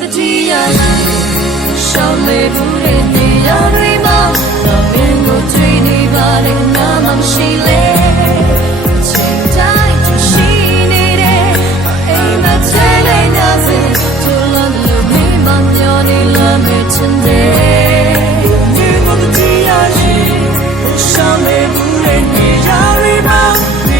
တတိယရှော